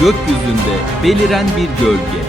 gökyüzünde beliren bir gölge.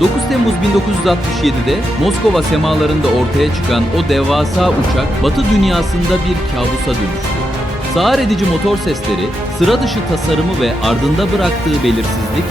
9 Temmuz 1967'de Moskova semalarında ortaya çıkan o devasa uçak Batı dünyasında bir kabusa dönüştü. Sağır edici motor sesleri, sıra dışı tasarımı ve ardında bıraktığı belirsizlik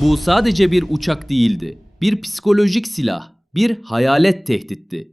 bu sadece bir uçak değildi. Bir psikolojik silah, bir hayalet tehditti.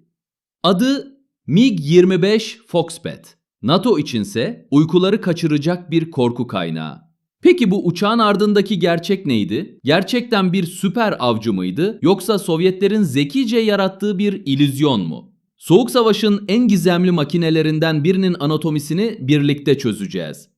Adı MiG-25 Foxbat. NATO içinse uykuları kaçıracak bir korku kaynağı. Peki bu uçağın ardındaki gerçek neydi? Gerçekten bir süper avcı mıydı yoksa Sovyetlerin zekice yarattığı bir illüzyon mu? Soğuk Savaş'ın en gizemli makinelerinden birinin anatomisini birlikte çözeceğiz.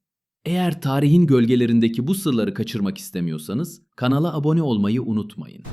Eğer tarihin gölgelerindeki bu sırları kaçırmak istemiyorsanız kanala abone olmayı unutmayın.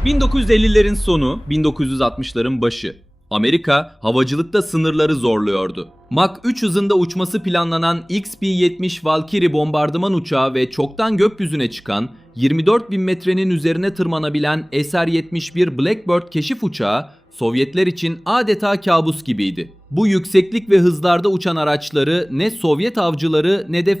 ...1950'lerin sonu, 1960'ların başı. Amerika havacılıkta sınırları zorluyordu. Mach 3 hızında uçması planlanan XB-70 Valkyrie bombardıman uçağı ve çoktan gökyüzüne çıkan 24 bin metrenin üzerine tırmanabilen SR-71 Blackbird keşif uçağı Sovyetler için adeta kabus gibiydi. Bu yükseklik ve hızlarda uçan araçları ne Sovyet avcıları ne de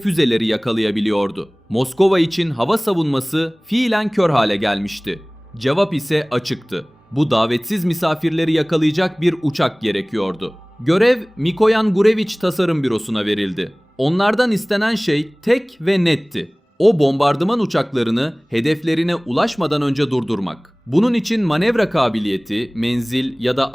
füzeleri yakalayabiliyordu. Moskova için hava savunması fiilen kör hale gelmişti. Cevap ise açıktı. Bu davetsiz misafirleri yakalayacak bir uçak gerekiyordu. Görev Mikoyan Gurevich Tasarım Bürosu'na verildi. Onlardan istenen şey tek ve netti. O bombardıman uçaklarını hedeflerine ulaşmadan önce durdurmak. Bunun için manevra kabiliyeti, menzil ya da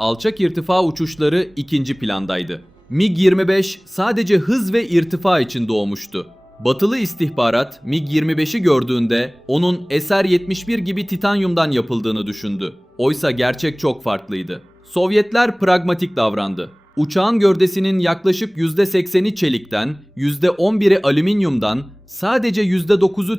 alçak irtifa uçuşları ikinci plandaydı. MiG-25 sadece hız ve irtifa için doğmuştu. Batılı istihbarat MiG-25'i gördüğünde onun SR-71 gibi titanyumdan yapıldığını düşündü. Oysa gerçek çok farklıydı. Sovyetler pragmatik davrandı. Uçağın gövdesinin yaklaşık %80'i çelikten, %11'i alüminyumdan, sadece %9'u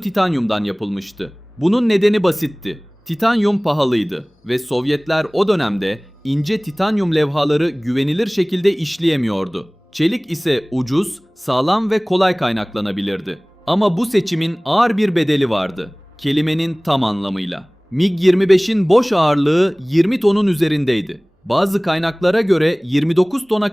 titanyumdan yapılmıştı. Bunun nedeni basitti. Titanyum pahalıydı ve Sovyetler o dönemde ince titanyum levhaları güvenilir şekilde işleyemiyordu. Çelik ise ucuz, sağlam ve kolay kaynaklanabilirdi. Ama bu seçimin ağır bir bedeli vardı. Kelimenin tam anlamıyla. MiG-25'in boş ağırlığı 20 tonun üzerindeydi. Bazı kaynaklara göre 29 tona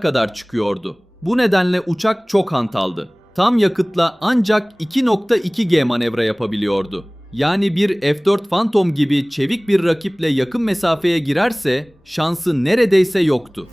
kadar çıkıyordu. Bu nedenle uçak çok hantaldı. Tam yakıtla ancak 2.2G manevra yapabiliyordu. Yani bir F-4 Phantom gibi çevik bir rakiple yakın mesafeye girerse şansı neredeyse yoktu.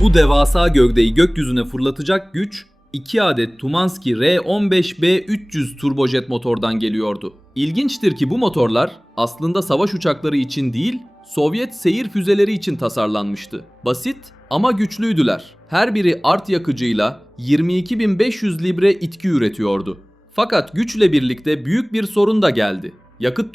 Bu devasa gövdeyi gökyüzüne fırlatacak güç 2 adet Tumanski R-15B300 turbojet motordan geliyordu. İlginçtir ki bu motorlar aslında savaş uçakları için değil, Sovyet seyir füzeleri için tasarlanmıştı. Basit ama güçlüydüler. Her biri art yakıcıyla 22.500 libre itki üretiyordu. Fakat güçle birlikte büyük bir sorun da geldi. Yakıt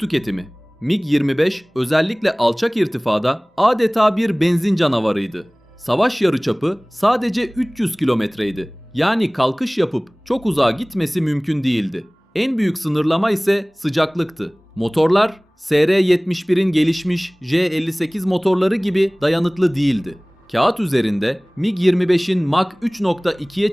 tüketimi. MiG-25 özellikle alçak irtifada adeta bir benzin canavarıydı. Savaş yarıçapı sadece 300 kilometreydi. Yani kalkış yapıp çok uzağa gitmesi mümkün değildi. En büyük sınırlama ise sıcaklıktı. Motorlar SR-71'in gelişmiş J-58 motorları gibi dayanıklı değildi. Kağıt üzerinde MiG-25'in Mach 3.2'ye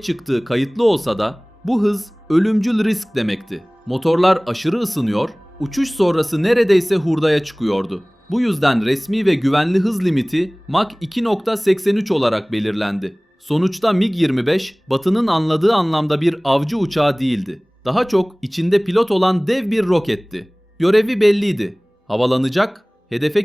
çıktığı kayıtlı olsa da bu hız ölümcül risk demekti. Motorlar aşırı ısınıyor, uçuş sonrası neredeyse hurdaya çıkıyordu. Bu yüzden resmi ve güvenli hız limiti Mach 2.83 olarak belirlendi. Sonuçta MiG-25 Batı'nın anladığı anlamda bir avcı uçağı değildi. Daha çok içinde pilot olan dev bir roketti. Görevi belliydi. Havalanacak, hedefe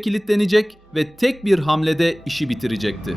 kilitlenecek ve tek bir hamlede işi bitirecekti.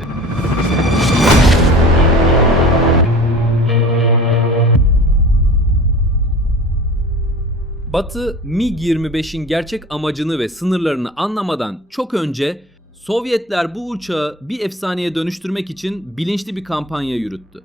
Batı MiG-25'in gerçek amacını ve sınırlarını anlamadan çok önce Sovyetler bu uçağı bir efsaneye dönüştürmek için bilinçli bir kampanya yürüttü.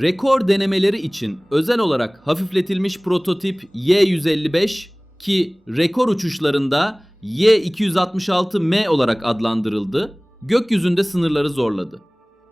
Rekor denemeleri için özel olarak hafifletilmiş prototip Y-155 ki rekor uçuşlarında Y-266M olarak adlandırıldı, gökyüzünde sınırları zorladı.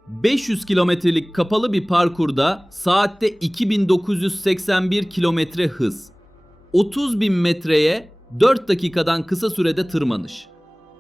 500 kilometrelik kapalı bir parkurda saatte 2981 kilometre hız. 30 bin metreye 4 dakikadan kısa sürede tırmanış.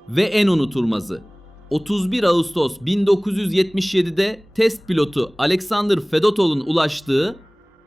Ve en unutulmazı 31 Ağustos 1977'de test pilotu Alexander Fedotov'un ulaştığı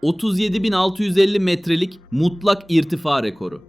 37.650 metrelik mutlak irtifa rekoru.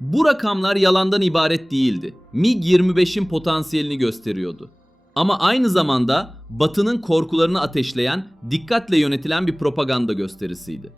Bu rakamlar yalandan ibaret değildi. MiG-25'in potansiyelini gösteriyordu. Ama aynı zamanda Batı'nın korkularını ateşleyen, dikkatle yönetilen bir propaganda gösterisiydi.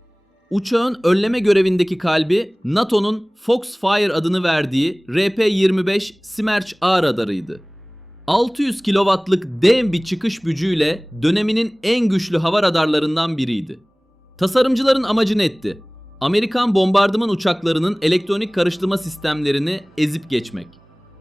Uçağın önleme görevindeki kalbi NATO'nun Foxfire adını verdiği RP-25 Smerch A radarıydı. 600 kW'lık dev bir çıkış gücüyle döneminin en güçlü hava radarlarından biriydi. Tasarımcıların amacı netti. Amerikan bombardıman uçaklarının elektronik karıştırma sistemlerini ezip geçmek.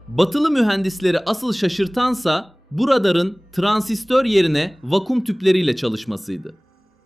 Batılı mühendisleri asıl şaşırtansa bu radarın transistör yerine vakum tüpleriyle çalışmasıydı.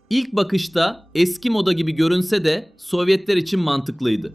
İlk bakışta eski moda gibi görünse de Sovyetler için mantıklıydı.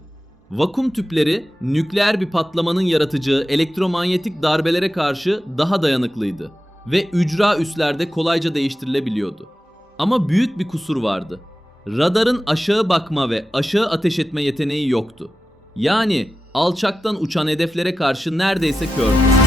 Vakum tüpleri nükleer bir patlamanın yaratacağı elektromanyetik darbelere karşı daha dayanıklıydı ve ücra üslerde kolayca değiştirilebiliyordu. Ama büyük bir kusur vardı. Radarın aşağı bakma ve aşağı ateş etme yeteneği yoktu. Yani alçaktan uçan hedeflere karşı neredeyse kördü.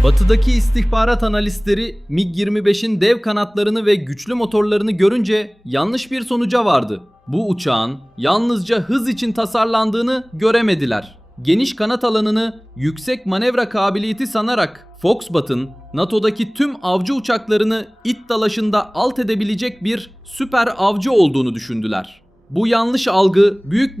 Batıdaki istihbarat analistleri MiG-25'in dev kanatlarını ve güçlü motorlarını görünce yanlış bir sonuca vardı. Bu uçağın yalnızca hız için tasarlandığını göremediler. Geniş kanat alanını yüksek manevra kabiliyeti sanarak Foxbat'ın NATO'daki tüm avcı uçaklarını it dalaşında alt edebilecek bir süper avcı olduğunu düşündüler. Bu yanlış algı büyük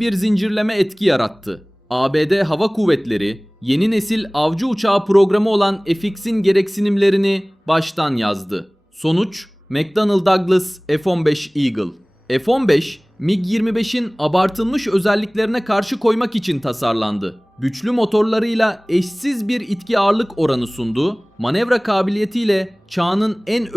bir zincirleme etki yarattı. ABD Hava Kuvvetleri yeni nesil avcı uçağı programı olan FX'in gereksinimlerini baştan yazdı. Sonuç McDonnell Douglas F-15 Eagle. F-15 MiG-25'in abartılmış özelliklerine karşı koymak için tasarlandı. Güçlü motorlarıyla eşsiz bir itki ağırlık oranı sundu, manevra kabiliyetiyle çağının en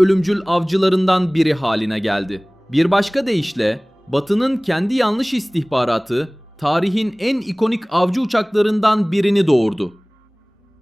ölümcül avcılarından biri haline geldi. Bir başka deyişle Batı'nın kendi yanlış istihbaratı tarihin en ikonik avcı uçaklarından birini doğurdu.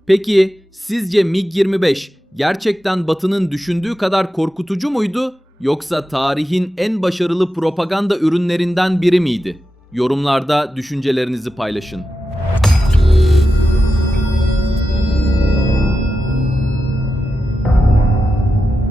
Peki sizce MiG-25 gerçekten Batı'nın düşündüğü kadar korkutucu muydu yoksa tarihin en başarılı propaganda ürünlerinden biri miydi? Yorumlarda düşüncelerinizi paylaşın.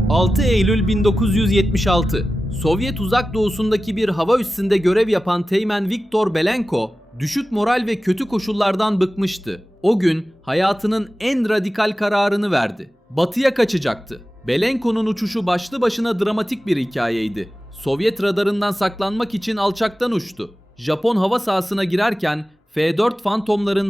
...6 Eylül 1976... Sovyet uzak doğusundaki bir hava üssünde görev yapan Teğmen Viktor Belenko... ...düşük moral ve kötü koşullardan bıkmıştı. O gün hayatının en radikal kararını verdi. Batıya kaçacaktı. Belenko'nun uçuşu başlı başına dramatik bir hikayeydi. Sovyet radarından saklanmak için alçaktan uçtu. Japon hava sahasına girerken F-4 Phantom'ların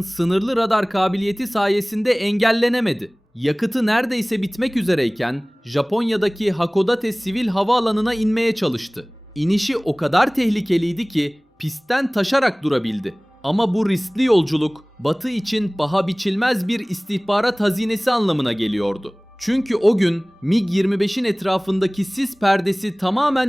sınırlı radar kabiliyeti sayesinde engellenemedi. Yakıtı neredeyse bitmek üzereyken Japonya'daki Hakodate sivil havaalanına inmeye çalıştı. İnişi o kadar tehlikeliydi ki pistten taşarak durabildi. Ama bu riskli yolculuk Batı için paha biçilmez bir istihbarat hazinesi anlamına geliyordu. Çünkü o gün MiG-25'in etrafındaki sis perdesi tamamen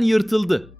yırtıldı.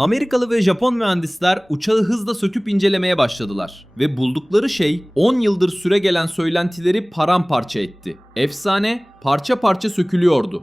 Amerikalı ve Japon mühendisler uçağı hızla söküp incelemeye başladılar ve buldukları şey 10 yıldır süre gelen söylentileri paramparça etti. Efsane parça parça sökülüyordu.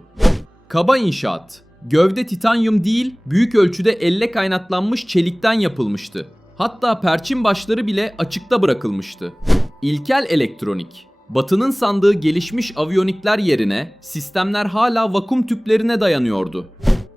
Kaba inşaat. Gövde titanyum değil, büyük ölçüde elle kaynatlanmış çelikten yapılmıştı. Hatta perçin başları bile açıkta bırakılmıştı. İlkel elektronik. Batı'nın sandığı gelişmiş aviyonikler yerine sistemler hala vakum tüplerine dayanıyordu.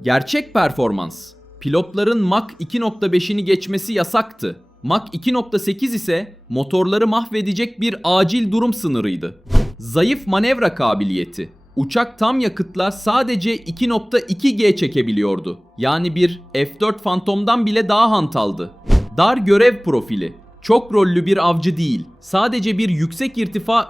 Gerçek performans. Pilotların Mach 2.5'ini geçmesi yasaktı. Mach 2.8 ise motorları mahvedecek bir acil durum sınırıydı. Zayıf manevra kabiliyeti. Uçak tam yakıtla sadece 2.2G çekebiliyordu. Yani bir F4 Phantom'dan bile daha hantaldı. Dar görev profili. Çok rollü bir avcı değil. Sadece bir yüksek irtifa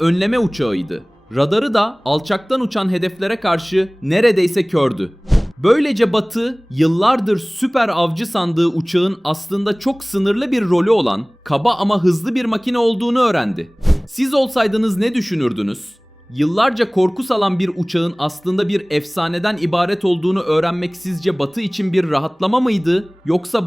önleme uçağıydı. Radarı da alçaktan uçan hedeflere karşı neredeyse kördü. Böylece Batı yıllardır süper avcı sandığı uçağın aslında çok sınırlı bir rolü olan kaba ama hızlı bir makine olduğunu öğrendi. Siz olsaydınız ne düşünürdünüz? Yıllarca korku salan bir uçağın aslında bir efsaneden ibaret olduğunu öğrenmek sizce Batı için bir rahatlama mıydı yoksa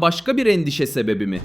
başka bir endişe sebebi mi?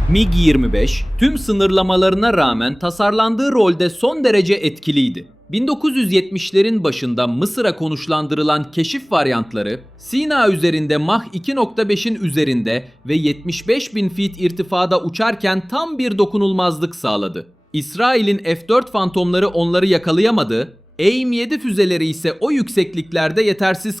MiG-25 tüm sınırlamalarına rağmen tasarlandığı rolde son derece etkiliydi. 1970'lerin başında Mısır'a konuşlandırılan keşif varyantları Sina üzerinde Mach 2.5'in üzerinde ve 75 bin feet irtifada uçarken tam bir dokunulmazlık sağladı. İsrail'in F-4 fantomları onları yakalayamadı AIM-7 füzeleri ise o yüksekliklerde yetersiz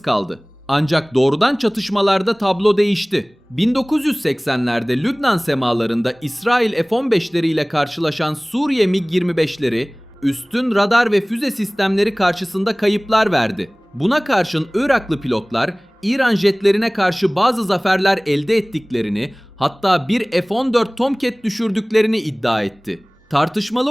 kaldı. Ancak doğrudan çatışmalarda tablo değişti. 1980'lerde Lübnan semalarında İsrail F-15'leri ile karşılaşan Suriye MiG-25'leri üstün radar ve füze sistemleri karşısında kayıplar verdi. Buna karşın Iraklı pilotlar İran jetlerine karşı bazı zaferler elde ettiklerini hatta bir F-14 Tomcat düşürdüklerini iddia etti. Tartışmalı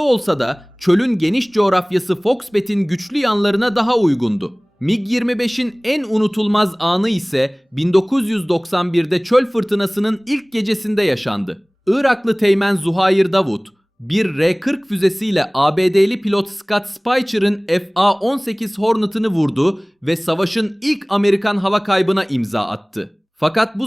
olsa da çölün geniş coğrafyası Foxbet'in güçlü yanlarına daha uygundu. MiG-25'in en unutulmaz anı ise 1991'de çöl fırtınasının ilk gecesinde yaşandı. Iraklı teğmen Zuhair Davut, bir R-40 füzesiyle ABD'li pilot Scott Speicher'ın FA-18 Hornet'ını vurdu ve savaşın ilk Amerikan hava kaybına imza attı. Fakat bu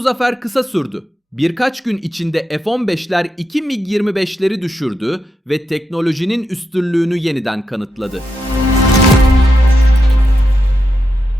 zafer kısa sürdü. Birkaç gün içinde F-15'ler 2 MiG-25'leri düşürdü ve teknolojinin üstünlüğünü yeniden kanıtladı.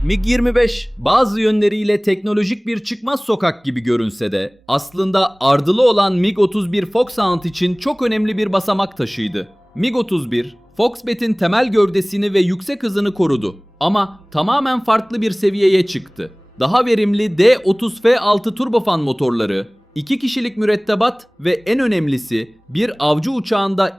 MiG-25 bazı yönleriyle teknolojik bir çıkmaz sokak gibi görünse de aslında ardılı olan MiG-31 Foxhound için çok önemli bir basamak taşıydı. MiG-31 Foxbet'in temel gövdesini ve yüksek hızını korudu ama tamamen farklı bir seviyeye çıktı. Daha verimli D-30F6 turbofan motorları, 2 kişilik mürettebat ve en önemlisi bir avcı uçağında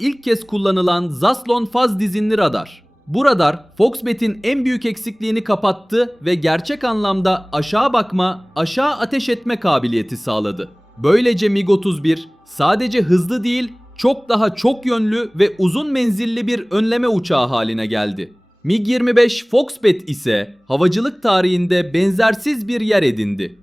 ilk kez kullanılan Zaslon faz dizinli radar. Bu radar Foxbet'in en büyük eksikliğini kapattı ve gerçek anlamda aşağı bakma, aşağı ateş etme kabiliyeti sağladı. Böylece MiG-31 sadece hızlı değil, çok daha çok yönlü ve uzun menzilli bir önleme uçağı haline geldi. MiG-25 Foxbet ise havacılık tarihinde benzersiz bir yer edindi.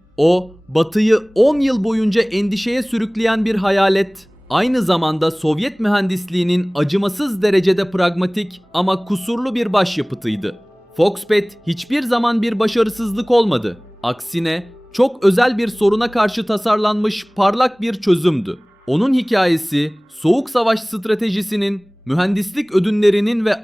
O, Batı'yı 10 yıl boyunca endişeye sürükleyen bir hayalet, aynı zamanda Sovyet mühendisliğinin acımasız derecede pragmatik ama kusurlu bir başyapıtıydı. Foxbet hiçbir zaman bir başarısızlık olmadı. Aksine çok özel bir soruna karşı tasarlanmış parlak bir çözümdü. Onun hikayesi Soğuk Savaş stratejisinin, mühendislik ödünlerinin ve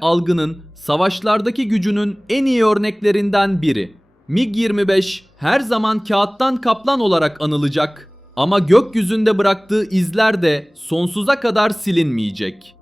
algının savaşlardaki gücünün en iyi örneklerinden biri. MiG-25 her zaman kağıttan kaplan olarak anılacak ama gökyüzünde bıraktığı izler de sonsuza kadar silinmeyecek.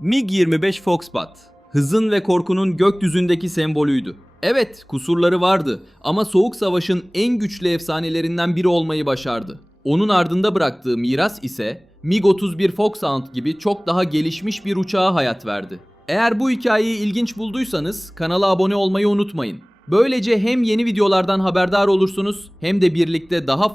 MiG-25 Foxbat hızın ve korkunun gökyüzündeki sembolüydü. Evet, kusurları vardı ama Soğuk Savaş'ın en güçlü efsanelerinden biri olmayı başardı. Onun ardında bıraktığı miras ise MiG-31 Foxhound gibi çok daha gelişmiş bir uçağa hayat verdi. Eğer bu hikayeyi ilginç bulduysanız kanala abone olmayı unutmayın. Böylece hem yeni videolardan haberdar olursunuz hem de birlikte daha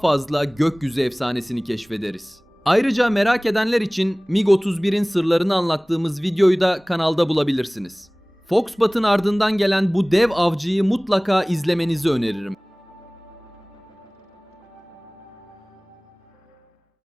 fazla gökyüzü efsanesini keşfederiz. Ayrıca merak edenler için MiG-31'in sırlarını anlattığımız videoyu da kanalda bulabilirsiniz. Foxbat'ın ardından gelen bu dev avcıyı mutlaka izlemenizi öneririm.